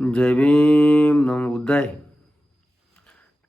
જય ભીમ, નમ ઉદય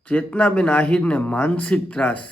ચેતનાબેન આહિરને માનસિક ત્રાસ,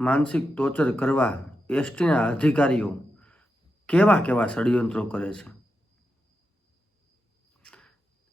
માનસિક ટોર્ચર કરવા એસટીના અધિકારીઓ કેવા કેવા ષડયંત્રો કરે છે?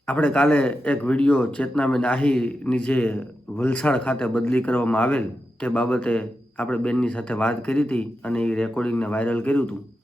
આપણે કાલે એક વીડિયો ચેતનાબેન આહિરની જે વલસાડ ખાતે બદલી કરવામાં આવેલ તે બાબતે આપણે બેનની સાથે વાત કરી હતી અને એ રેકોર્ડિંગને વાયરલ કર્યું હતું.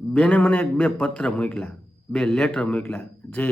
બેને મને એક બે પત્ર મોકલ્યા. બે લેટર મોકલ્યા. જે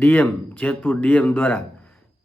ડીએમ જેતપુર ડીએમ દ્વારા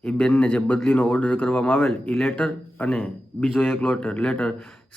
એ બેનને જે બદલીનો ઓર્ડર કરવામાં આવેલ એ લેટર અને બીજો એક letter letter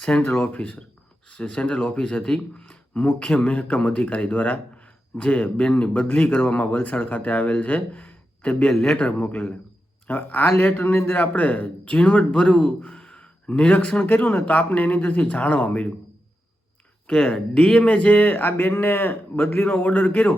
central officer central ઓફિસેથી મુખ્ય મહેકમ અધિકારી દ્વારા જે બેનની બદલી કરવામાં વલસાડ ખાતે આવેલ છે, તે બે લેટર મોકલેલા. હવે આ લેટરની અંદર આપણે ઝીણવટભર્યું નિરીક્ષણ કર્યું ને તો આપણે એની અંદરથી જાણવા મળ્યું. કે ડીએમએ જે આ બેનને બદલીનો ઓર્ડર કર્યો,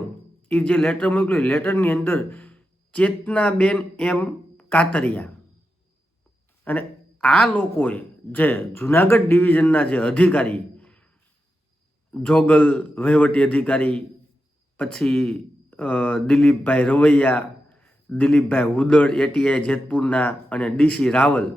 એ જે લેટર મોકલ્યો લેટરની અંદર ચેતનાબેન એમ કાતરિયા. અને આ લોકોએ જે જુનાગઢ ડિવિઝનના જે અધિકારી, જોગલ વહીવટી અધિકારી, પછી દિલીપભાઈ રવૈયા, દિલીપભાઈ હુદડ એટીઆઈ જેતપુરના અને ડીસી રાવલ,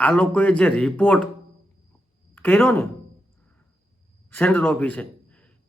આ લોકોએ જે રિપોર્ટ કર્યો ને સેન્ટ્રલ ઓફિસે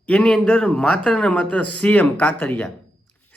એની અંદર માત્ર ને માત્ર C M Katariya,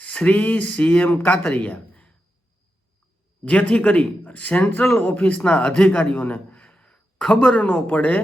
Shri C M Katariya, જેથી કરી સેન્ટ્રલ ઓફિસના અધિકારીઓને ખબર ન પડે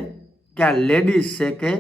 કે આ લેડીઝ છે કે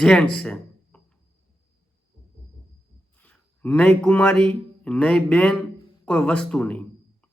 જેન્ટ્સ છે. નહીં કુમારી, નહીં બેન, કોઈ વસ્તુ નહીં.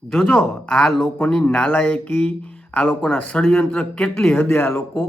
જોજો, આ લોકોની નાલાયકી, આ લોકોના ષડયંત્ર કેટલી હદે આ લોકો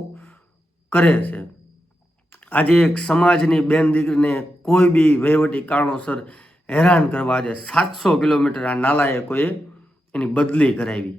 કરે છે. આજે એક સમાજની બેન દીકરીને કોઈ બી વહીવટી કારણોસર હેરાન કરવા આજે સાતસો કિલોમીટર આ નાલાયકોએ એની બદલી કરાવી.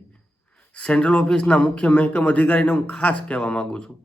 સેન્ટ્રલ ઓફિસના મુખ્ય મહેકમ અધિકારીને હું ખાસ કહેવા માગું છું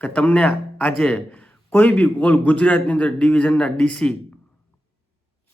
કે તમને આજે કોઈ બી ઓલ ગુજરાતની અંદર ડિવિઝનના ડીસી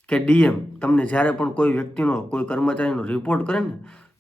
કે ડીએમ તમને જ્યારે પણ કોઈ વ્યક્તિનો, કોઈ કર્મચારીનો રિપોર્ટ કરે ને,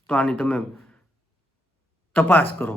તો આની તમે તપાસ કરો.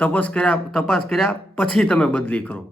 તપાસ કર્યા તપાસ કર્યા પછી તમે બદલી કરો.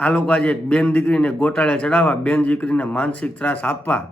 આ લોકો આજે બેન દીકરીને ગોટાળે ચડાવવા, બેન દીકરીને માનસિક ત્રાસ આપવા,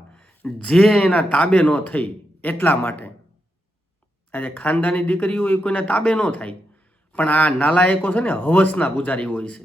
જે એના તાબે ન થઈ એટલા માટે. આજે ખાનદાની દીકરીઓ એ કોઈના તાબે ન થાય, પણ આ નાલાયકો છે ને, હવસના પૂજારી હોય છે.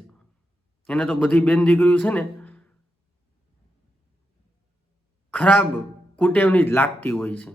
એને તો બધી બેન દીકરીઓ છે ને, ખરાબ કુટેવની જ લાગતી હોય છે.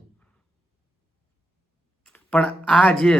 પણ આ જે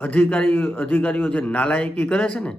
અધિકારી, અધિકારીઓ જે નાલાયકી કરે છે ને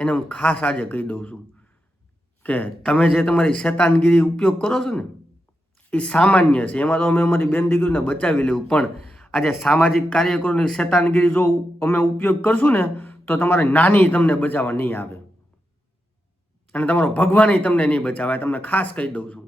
એને હું ખાસ આજે કહી દઉં છું કે તમે જે તમારી શેતાનગીરી ઉપયોગ કરો છો ને, એ સામાન્ય છે. એમાં તો અમે અમારી બેન દીકરીને બચાવી લેવું. પણ આજે સામાજિક કાર્યકરોની શેતાનગીરી જો અમે ઉપયોગ કરશું ને, તો તમારે નાની તમને બચાવવા નહીં આવે. અને તમારો ભગવાન તમને નહીં બચાવે. તમને ખાસ કહી દઉં છું.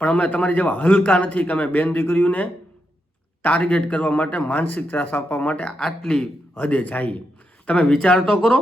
પણ અમે તમારી જેવા હલકા નથી કે અમે બેન દીકરીઓને ટાર્ગેટ કરવા માટે, માનસિક ત્રાસ આપવા માટે આટલી હદે જઈએ. તમે વિચાર તો કરો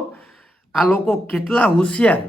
આ લોકો કેટલા હોશિયાર?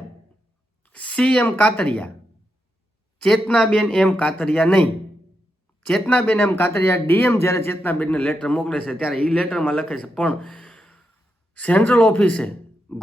C M Katariya. Chetanaben M Katariya નહીં. ચેતનાબેન એમ કાતરિયા ડીએમ જ્યારે ચેતનાબેનને લેટર મોકલે છે ત્યારે એ લેટરમાં લખે છે, પણ સેન્ટ્રલ ઓફિસે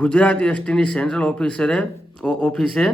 ગુજરાત એસટીની સેન્ટ્રલ ઓફિસરે ઓફિસે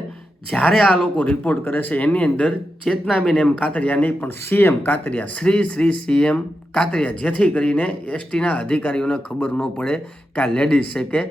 જ્યારે આ લોકો રિપોર્ટ કરે છે, એની અંદર ચેતનાબેન એમ કાતરિયા નહીં, પણ C M Katariya, Shri Shri C M Katariya, જેથી કરીને એસટીના અધિકારીઓને ખબર ન પડે કે આ લેડીઝ છે કે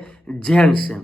જેન્ટ્સ છે.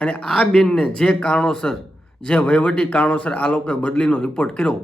અને આ બેનને જે કારણોસર, જે વહીવટી કારણોસર આ લોકોએ બદલીનો રિપોર્ટ કર્યો,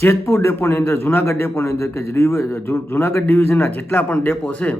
જેતપુર ડેપોની અંદર, જુનાગઢ ડેપોની અંદર કે જુનાગઢ ડિવિઝનના જેટલા પણ ડેપો છે,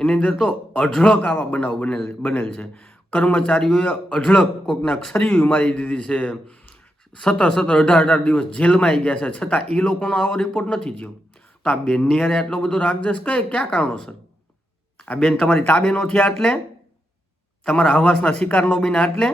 એની અંદર તો અઢળક આવા બનાવ બનેલ બનેલ છે. કર્મચારીઓએ અઢળક કોકના ખરી મારી દીધી છે સત્તર સત્તર અઢાર અઢાર દિવસ જેલમાં ગયા છે. છતાં એ લોકોનો આવો રિપોર્ટ નથી થયો. તો આ બેનની હારે આટલો બધો રાગજસ કઈ? ક્યાં કારણોસર? આ બેન તમારી તાબેનો થયા એટલે તમારા હવાસના શિકારનો બિના એટલે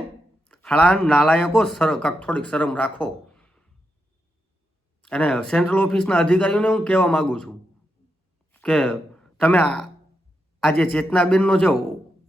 હળાન નાલાયકો સર થોડીક શરમ રાખો. અને સેન્ટ્રલ ઓફિસના અધિકારીઓને હું કહેવા માગું છું કે તમે આ જે ચેતનાબેનનો જે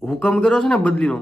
હુકમ કર્યો છે ને બદલીનો,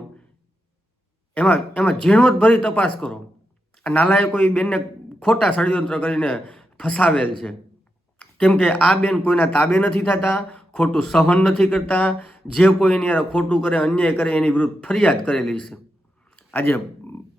એમાં એમાં ઝીણવટભરી તપાસ કરો. નાલાયકો એ બેનને ખોટા ષડયંત્ર કરીને ફસાવેલ છે. કેમ કે આ બેન કોઈના તાબે નથી થતા, ખોટું સહન નથી કરતા, જે કોઈ એની ખોટું કરે, અન્યાય કરે, એની વિરુદ્ધ ફરિયાદ કરેલી છે. આજે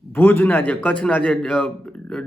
ભુજના જે કચ્છના જે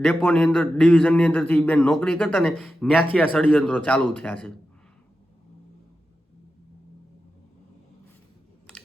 ડેપોની અંદર, ડિવિઝનની અંદરથી બેન નોકરી કરતા ને, ત્યાંથી આ ષડયંત્રો ચાલુ થયા છે.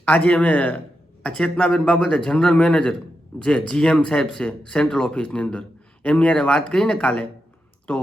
આજે અમે આ ચેતનાબેન બાબતે જનરલ મેનેજર જે જીએમ સાહેબ છે સેન્ટ્રલ ઓફિસની અંદર. એમની યારે વાત કરીને કાલે તો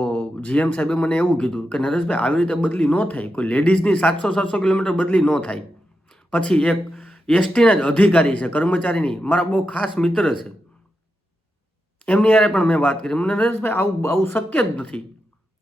જીએમ સાહેબે મને એવું કીધું કે નરેશભાઈ, આવી રીતે બદલી ન થાય. કોઈ લેડીઝની સાતસો સાતસો કિલોમીટર બદલી ન થાય. પછી એક એસટીના જ અધિકારી છે, કર્મચારીની, મારા બહુ ખાસ મિત્ર છે. એમની યારે પણ મેં વાત કરી. મને નરેશભાઈ, આવું આવું શક્ય જ નથી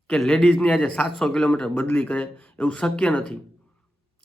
કે લેડીઝની આજે સાતસો કિલોમીટર બદલી કરે, એવું શક્ય નથી.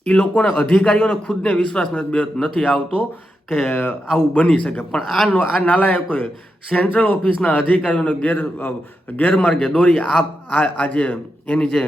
એ લોકોને અધિકારીઓને ખુદને વિશ્વાસ નથી આવતો કે આવું બની શકે. પણ આ આ નાલાયકોએ સેન્ટ્રલ ઓફિસના અધિકારીઓને ગેર ગેરમાર્ગે દોરી આ આ જે એની જે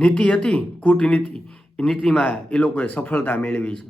નીતિ હતી, કૂટનીતિ, એ નીતિમાં એ લોકોએ સફળતા મેળવી છે.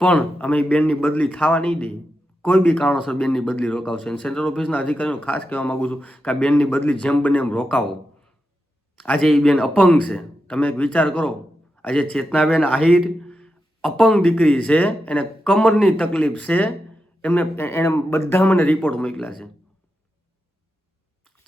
પણ અમે એ બેનની બદલી થવા નહીં દઈએ. કોઈ બી કારણોસર બેનની બદલી રોકાવશે. અને સેન્ટ્રલ ઓફિસના અધિકારીઓને ખાસ કહેવા માગું છું કે આ બેનની બદલી જેમ બને એમ રોકાવો. આજે એ બેન અપંગ છે. તમે વિચાર કરો. આજે ચેતનાબેન આહિર અપંગ દીકરી છે, એને કમરની તકલીફ છે, એમને એને બધા મને રિપોર્ટ મોકલ્યા છે.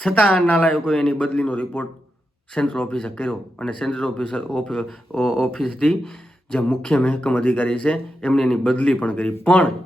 છતાં નાલાયકોએ એની બદલીનો રિપોર્ટ સેન્ટ્રલ ઓફિસે કર્યો અને સેન્ટ્રલ ઓફિસર ઓફ- ઓફિસથી જે મુખ્ય મહેકમ અધિકારી છે, એમને એની બદલી પણ કરી. પણ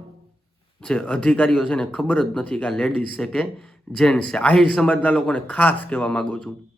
જે અધિકારીઓ છે એને ખબર જ નથી કે આ લેડીઝ છે કે જેન્ટ્સ છે. આહિર સમાજના લોકોને ખાસ કહેવા માગું છું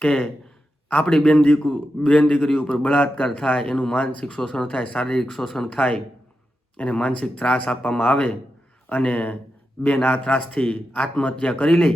કે આપણી બેન દીકુ, બેન દીકરી ઉપર બળાત્કાર થાય, એનું માનસિક શોષણ થાય, શારીરિક શોષણ થાય, એને માનસિક ત્રાસ આપવામાં આવે અને બેન આ ત્રાસથી આત્મહત્યા કરી લે.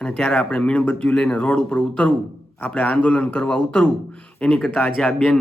અને ત્યારે આપણે મીણબત્તીઓ લઈને રોડ ઉપર ઉતરવું, આપણે આંદોલન કરવા ઉતરવું. એની કરતાં આજે આ બેન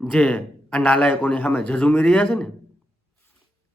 જે આ નાલાયકોની સામે ઝઝુમી રહ્યા છે ને,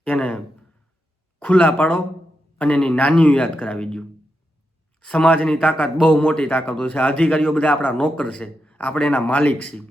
એને ખુલ્લા પાડો અને એની નાનીઓ યાદ કરાવી દો સમાજની તાકાત બહુ મોટી તાકાત છે. અધિકારીઓ બધા આપણા નોકર છે. આપણે એના માલિક છીએ.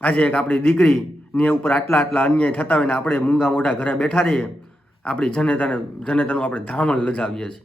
આજે એક આપણી દીકરીની ઉપર આટલા આટલા અન્યાય થતા હોય ને આપણે મૂંગા મોઢા ઘરે બેઠા રહીએ, આપણી જનતાને, જનતાનું આપણે ધામણ લજાવીએ છીએ.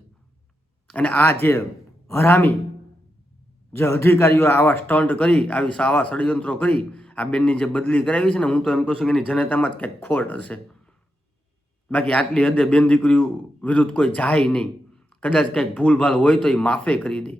અને આ જે હરામી જે અધિકારીઓ આવા સ્ટન્ટ કરી, આવી આવા ષડયંત્રો કરી, આ બેનની જે બદલી કરાવી છે ને, હું તો એમ કહું છું કે એની જનતામાં જ કંઈક ખોટ હશે. બાકી આટલી હદે બેન દીકરીઓ વિરુદ્ધ કોઈ જાય નહીં. કદાચ કંઈક ભૂલભાલ હોય તો એ માફે કરી દે.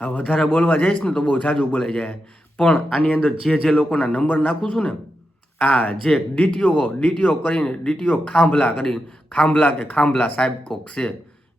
હવે વધારે બોલવા જઈશ ને તો બહુ જાજુ બોલાઈ જાય. પણ આની અંદર જે જે લોકોના નંબર નાખું છું ને, આ જે ડીટીઓ ડીટીઓ કરીને, ડીટીઓ ખાંભલા કરીને, ખાંભલા કે ખાંભલા સાહેબ કોક છે,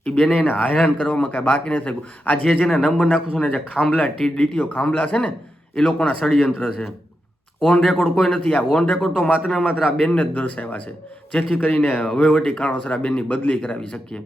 એ બેને એને હેરાન કરવામાં કાંઈ બાકી નથી થયું આ જે જેને નંબર નાખું છું ને, જે ખાંભલા ડીટીઓ ખાંભલા છે ને, એ લોકોના ષડયંત્ર છે. ઓન રેકોર્ડ કોઈ નથી. આ ઓન રેકોર્ડ તો માત્ર માત્ર આ બેનને જ દર્શાવ્યા છે. જેથી કરીને વહીવટી કારણોસર આ બેનની બદલી કરાવી શકીએ.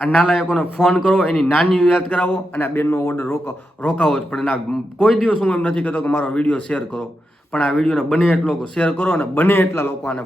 આ નાલાયકોને ફોન કરો, એની નાની યાદ કરાવો અને આ બેનનો ઓર્ડર રોકો, રોકાવો જ. પણ એના કોઈ દિવસ હું એમ નથી કહેતો કે મારો વીડિયો શેર કરો. પણ આ વિડીયોને બને એટલો શેર કરો અને બને એટલા લોકો આને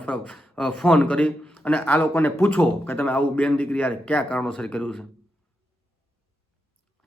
ફોન કરી. અને આ લોકોને પૂછો કે તમે આવું બેન દીકરી યાર કયા કારણોસર કર્યું છે?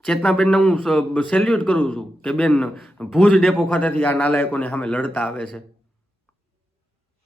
ચેતનાબેનને હું સેલ્યુટ કરું છું કે બેન, ભુજ ડેપો ખાતેથી આ નાલાયકોની સામે લડતા આવે છે.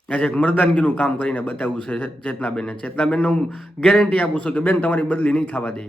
આજે એક મરદાનગીનું કામ કરીને બતાવ્યું છે ચેતનાબેનને ચેતનાબેનને હું ગેરંટી આપું છું કે બેન, તમારી બદલી નહીં થવા દે.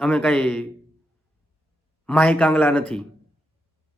અમે કાંઈ માહી કાંગલા નથી.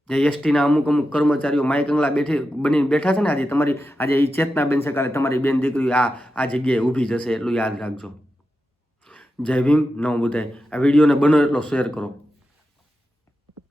જે એસટીના અમુક અમુક કર્મચારીઓ માય કંગલા બેઠી, બનીને બેઠા છે ને આજે તમારી, આજે એ ચેતનાબેન છે કાલે તમારી બેન દીકરી આ આ જગ્યાએ ઊભી જશે, એટલું યાદ રાખજો. જય ભીમ નવ બધાય આ વિડીયોને બનો એટલો શેર કરો.